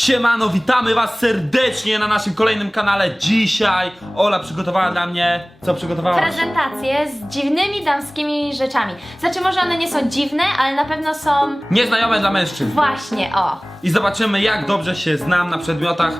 Siemano, witamy was serdecznie na naszym kolejnym kanale. Dzisiaj Ola przygotowała dla mnie... Co przygotowała? prezentacje z dziwnymi damskimi rzeczami. Znaczy, może one nie są dziwne, ale na pewno są Nieznajome dla mężczyzn. właśnie o. I zobaczymy jak dobrze się znam na przedmiotach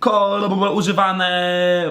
kol- używane...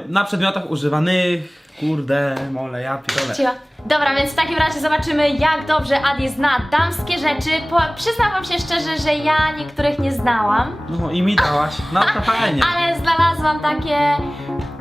Na przedmiotach używanych... Kurde, mole, ja pitole. Cicho. Dobra, więc w takim razie zobaczymy, jak dobrze Adi zna damskie rzeczy. Po, przyznam wam się szczerze, że ja niektórych nie znałam, No i mi dałaś. No to fajnie. ale znalazłam takie.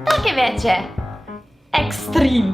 takie wiecie. Extreme.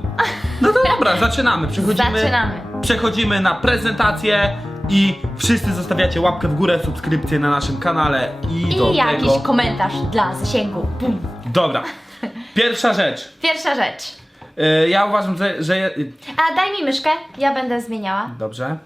No to dobra, zaczynamy. Przechodzimy, Zaczynamy. Przechodzimy na prezentację i wszyscy zostawiacie łapkę w górę, subskrypcję na naszym kanale i, do I jakiś tego... komentarz dla zasięgu. Bum. Dobra. Pierwsza rzecz. Pierwsza rzecz. Y, ja uważam, że, że je... A daj mi myszkę, ja będę zmieniała. Dobrze.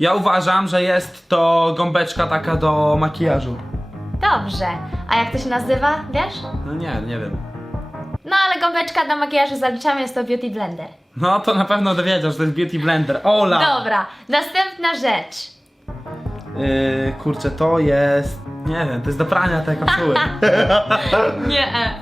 Ja uważam, że jest to gąbeczka taka do makijażu. Dobrze. A jak to się nazywa, wiesz? No nie, nie wiem. No ale gąbeczka do makijażu zaliczamy, jest to Beauty Blender. No to na pewno dowiedział, że to jest Beauty Blender. Ola! Dobra, następna rzecz. Yy, kurczę, to jest... Nie wiem, to jest do prania te kapsuły. Nie.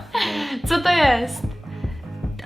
Co to jest?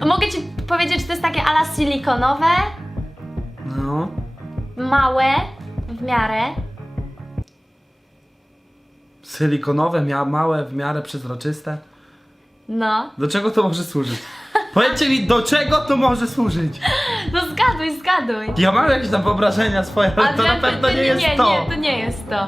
Mogę ci powiedzieć, że to jest takie ala silikonowe, No. małe w miarę. Silikonowe, mia małe, w miarę przezroczyste. No. Do czego to może służyć? Powiedzcie mi, do czego to może służyć? No zgaduj, zgaduj. Ja mam jakieś tam wyobrażenia swoje, ale to na Adrian, pewno nie jest nie, to. Nie, to nie jest to.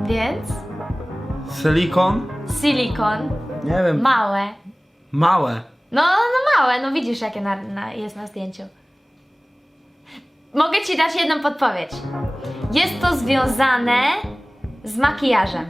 Więc Silikon? silikon, Nie wiem. małe. Małe. No, no małe, no widzisz jakie na, na, jest na zdjęciu. Mogę ci dać jedną podpowiedź. Jest to związane z makijażem.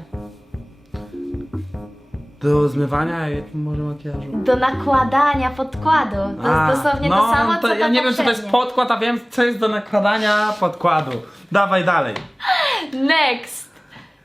Do zmywania i może makijażu. Do nakładania podkładu. To A, jest dosłownie no, to samo, to co Ja to nie wiem, co to jest podkład, a wiem, co jest do nakładania podkładu. Dawaj dalej. Next!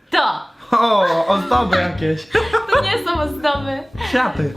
To! O, ozdoby jakieś. Nie są ozdoby. Kwiaty.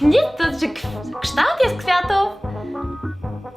Nie, to czy k- kształt jest kwiatów?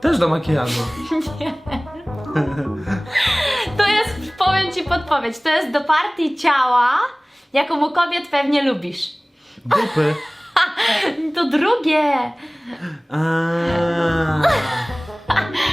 Też do makijażu. Nie. To jest, powiem ci podpowiedź, to jest do partii ciała, jaką u kobiet pewnie lubisz. Dupy. To drugie. Aaaa.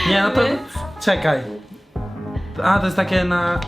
Nie, no to czekaj. A, to jest takie na...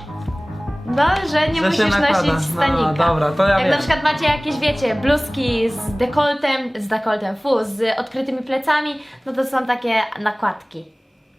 No, że nie Że się musisz nakłada. nosić stanika. No, dobra, to ja Jak wiem. na przykład macie jakieś, wiecie, bluzki z dekoltem, z dekoltem, fu, z odkrytymi plecami, no to są takie nakładki.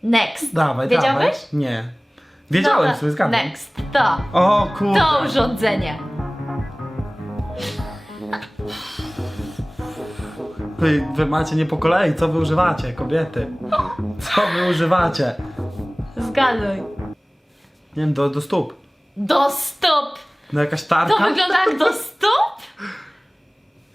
Next. Dawaj, Wiedziałbyś? dawaj. Nie. Wiedziałem, no to, sobie zgadzam. Next. To. O kurde. To urządzenie. Wy, wy macie nie po kolei, co wy używacie, kobiety? Co wy używacie? Zgaduj. Nie wiem, do, do stóp. Do stóp. No jakaś To tarka? wygląda jak do stóp?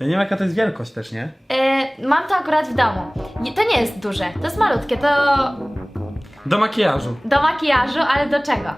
Ja nie wiem jaka to jest wielkość też, nie? E, mam to akurat w domu. Nie, to nie jest duże, to jest malutkie, to Do makijażu. do makijażu, ale do czego?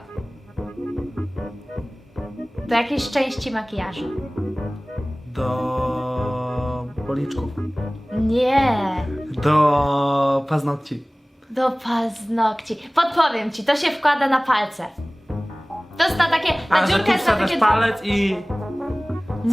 Do jakiejś części makijażu. Do policzków. Nie, Do paznokci. do paznokci. Podpowiem ci, to się wkłada na palce. To jest na takie, na A, że tu jest na wsadzasz takie... palec i...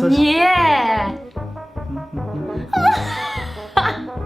coś- Nie!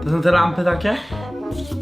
To są te lampy takie?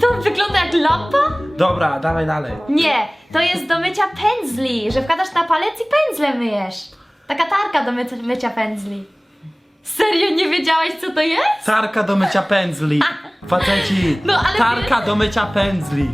To wygląda jak lampa? Dobra, dawaj dalej. Nie, to jest do mycia pędzli, że wkładasz na palec i pędzle myjesz. Taka tarka do mycia, mycia pędzli. Serio nie wiedziałeś co to jest? Tarka do mycia pędzli. Faceci. No, ale Tarka do mycia pędzli.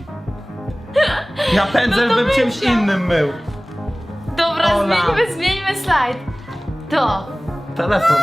Ja pędzel No to bym czymś mycia. innym mył. Dobra, Ola. zmieńmy, zmieńmy slajd. To. Telefon.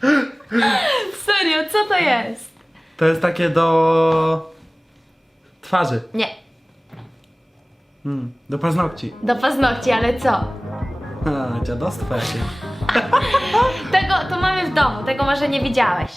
Serio, co to jest? To jest takie do... Twarzy. Nie, Hmm. Do paznokci. do paznokci, ale co? A, dziadostwo jakieś. Tego to mamy w domu, tego może nie widziałeś.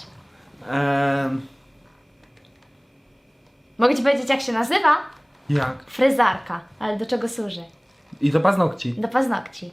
Mogę ci powiedzieć jak się nazywa? jak? Fryzarka. Ale do czego służy? I do paznokci. Do paznokci.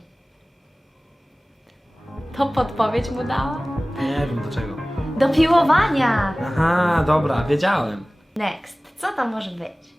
To podpowiedź mu dała? Nie wiem do czego. Do piłowania. Aha, dobra, wiedziałem. Next. Co to może być?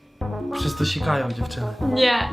To sikają dziewczyny. Nie.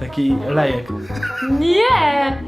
Taki lejek. Nie.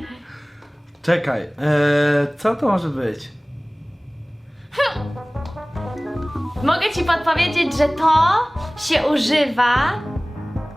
Czekaj, eee, co to może być? Mogę ci podpowiedzieć, że to się używa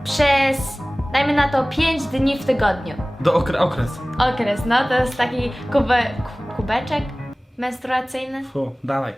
przez, dajmy na to, 5 dni w tygodniu. Do okre okres. Okres, no to jest taki kube, ku- kubeczek menstruacyjny. Fu, dawaj.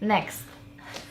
Next.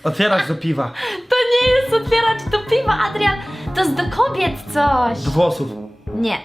Otwierasz do piwa. To nie jest otwieracz do piwa, Adrian. To jest do kobiet coś. Do włosów. Nie.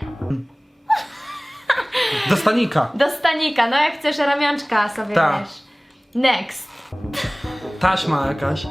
Do stanika. Do stanika, no jak chcesz ramionczka sobie Tak. wiesz. Next. Taśma jakaś.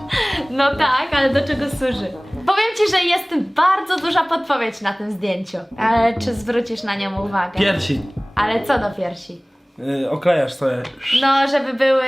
No tak, ale do czego służy? Powiem ci, że jest bardzo duża podpowiedź na tym zdjęciu. Ale czy zwrócisz na nią uwagę? Piersi. Ale co do piersi? Yy, oklejasz sobie. No, żeby były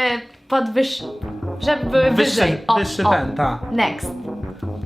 podwyż... Żeby były Wyższy, wyżej. Wyższy ten, ta. Next.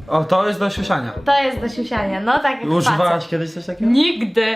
O, to jest do siusiania. To jest do siusiania, no tak jak Używałaś facet. kiedyś coś takiego? Nigdy.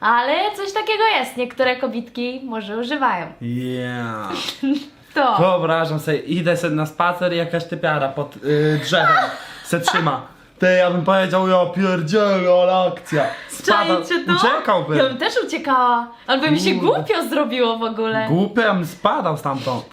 Ale coś takiego jest. Niektóre kobitki może używają. Yeah. To. Wyobrażam sobie, idę sobie na spacer i jakaś typiara pod yy, drzewem se trzyma. Ty, ja bym powiedział, ja pierdzielę, ale akcja. Spada, Czajcie to? Ja uciekałbym. bym też uciekała. Albo mi się Kurde. głupio zrobiło w ogóle. Głupiem spadał stamtąd.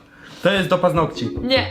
To jest do paznokci. Nie.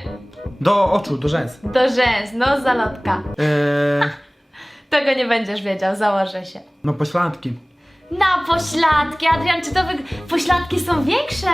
Do oczu, do rzęs. Do rzęs, no zalotka. Yy, Tego nie będziesz wiedział, założę się. no pośladki. Na pośladki, Adrian, czy to wy... pośladki są większe?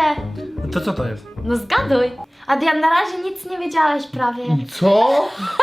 To co to jest? No zgaduj. Adrian, na razie nic nie wiedziałeś prawie. Co?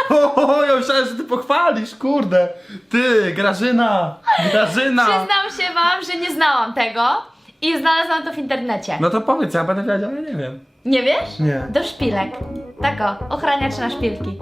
O, ja myślałem, że ty pochwalisz, kurde. Ty, Grażyna, Grażyna. Przyznam się wam, że nie znałam tego i znalazłam to w internecie. No to powiedz, ja będę wiedział, ja nie wiem. Nie wiesz? Nie. Do szpilek. Tak o, ochraniacz na szpilki.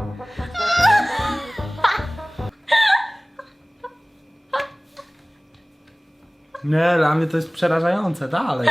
Nie, dla mnie to jest przerażające, dalej.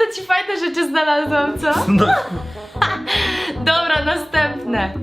No, to ci fajne rzeczy znalazłam, co? No, Dobra, następne.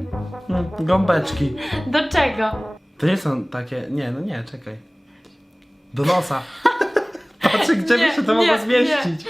mm, gąbeczki. Do czego? To nie są takie, nie, no nie, czekaj. Do nosa. Patrzę, gdzie Nie, by się to nie, mogło zmieścić.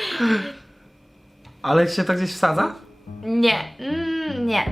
Ale się to gdzieś wsadza? Nie, mm, nie,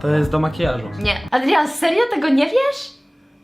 To jest do makijażu. nie. Adrian, serio tego nie wiesz?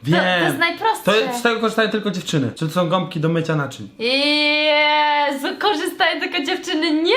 Wiem. To, jest najprostsze. To, z tego korzystają tylko dziewczyny. Czy to są gąbki do mycia naczyń? Jezu, korzystają tylko dziewczyny. Nie!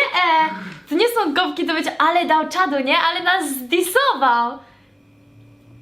To nie są gąbki do mycia, ale dał czadu, nie? Ale nas zdisował.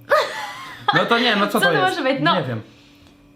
No to nie, no co, Co to to jest? może być? No. Nie wiem.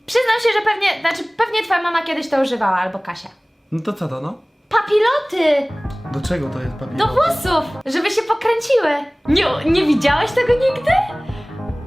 Przyznam się, że pewnie, znaczy pewnie twoja mama kiedyś to używała, albo Kasia. No to co to, no? Papiloty! Do czego to jest papier? Do włosów! Żeby się pokręciły. Nie, nie widziałeś tego nigdy?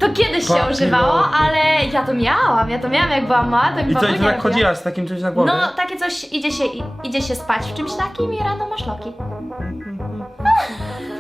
To kiedyś się Papiloty. używało, ale ja to miałam, ja to miałam jak byłam mała, to mi I co, i tak chodziłaś z takim czymś na głowie? No, takie coś, idzie się, i- idzie się spać w czymś takim i rano masz loki.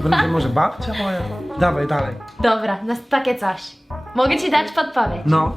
To będzie może babcia moja? Dawaj, dalej. Dobra, no takie coś. Mogę ci dać podpowiedź. No.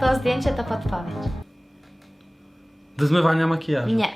To zdjęcie to podpowiedź. Do zmywania makijażu. Nie.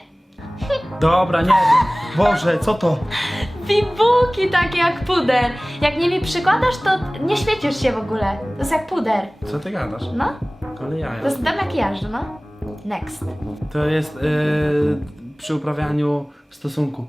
Dobra, nie wiem. Boże, co to? Bibułki takie jak puder. Jak nimi przykładasz, to nie świecisz się w ogóle. To jest jak puder. Co ty gadasz? No, Ale jaja. to jest do makijażu, no. Next. To jest yy, przy uprawianiu stosunku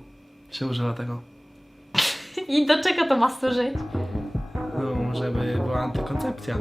się używa tego. I do czego to ma służyć? No, żeby była antykoncepcja.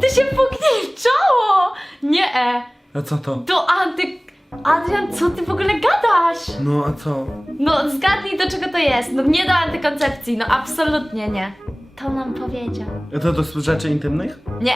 Ty się puknij w czoło! Nie, e. A co to? Do anty... Adrian, co ty w ogóle gadasz? No, a co? No, zgadnij do czego to jest. No nie do antykoncepcji, no absolutnie nie. To nam powiedział. A to do rzeczy intymnych? Nie.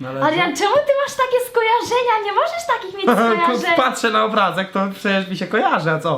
Należy? Adrian, czemu ty masz takie skojarzenia? Nie możesz takich mieć skojarzeń. Patrzę na obrazek, to przecież mi się kojarzy, a co?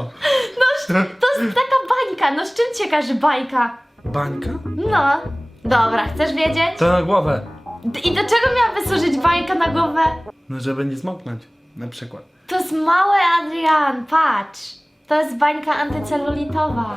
No, to jest taka bańka. No z czym cię każe bajka? Bańka? No. Dobra, chcesz wiedzieć? To na głowę. D- I do czego miałaby służyć bańka na głowę? No, żeby nie zmoknąć, na przykład. To jest małe, Adrian, patrz. To jest bańka antycelulitowa.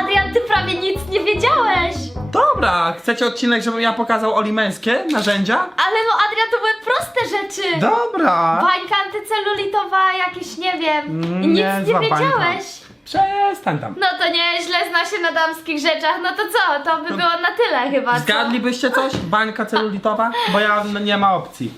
Adrian, ty prawie nic nie wiedziałeś. Dobra, chcecie odcinek, żebym ja pokazał Oli męskie narzędzia? Ale no, Adrian, to były proste rzeczy. Dobra! Bańka antycelulitowa, jakieś, nie wiem. Mm, nic nie bańka. wiedziałeś. Przestań tam. No to nieźle zna się na damskich rzeczach. No to co? To by było na tyle chyba. co? Zgadlibyście coś? Bańka celulitowa? Bo ja no, nie ma opcji.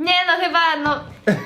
Nie no chyba, no.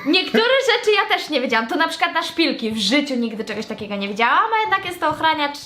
Niektóre rzeczy ja też nie wiedziałam. To na przykład na szpilki. W życiu nigdy czegoś takiego nie wiedziałam, a jednak jest to ochraniacz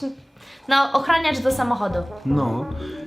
na ochraniacz do samochodu. No.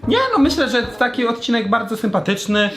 Nie no, myślę, że taki odcinek bardzo sympatyczny.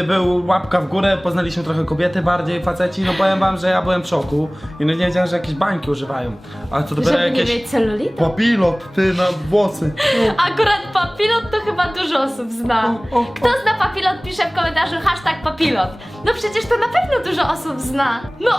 Yy, był łapka w górę, poznaliśmy trochę kobiety bardziej, faceci. No powiem wam, że ja byłem w szoku. I no nie wiedziałem, że jakieś bańki używają. A co dopiero Żeby nie jakieś... mieć celulitu. Papilot, ty na włosy. Akurat papilot to chyba dużo osób zna. O, o, Kto zna papilot, pisze w komentarzu hashtag papilot. No przecież to na pewno dużo osób zna. No,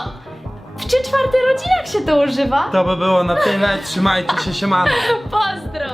w trzy czwarte rodzinach się to używa. To by było na tyle. Trzymajcie się, siemano. Pozdro!